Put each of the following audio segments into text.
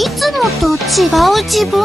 いつもと違う自分？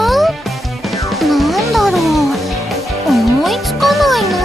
なんだろう？思いつかないな。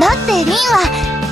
だってリンは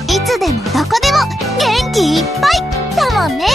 いつでもどこでも元気いっぱいだもんね。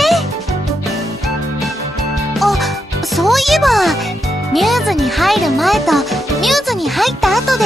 あそういえばミューズに入る前とミューズに入った後で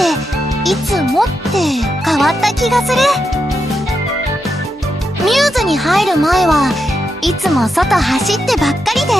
いつもって変わった気がする。ミューズに入る前はいつも外走ってばっかりで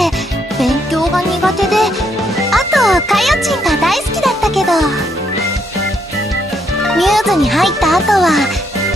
勉強が苦手であとかよちんが大好きだったけど。ミューズに入った後は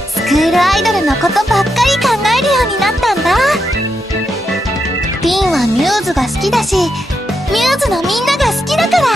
スクールアイドルのことばっかり考えるようになったんだ。リンはミューズが好きだしミューズのみんなが好きだから。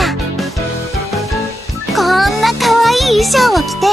こんな可愛い衣装を着て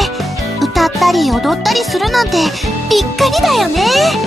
歌ったり踊ったりするなんてびっくりだよね。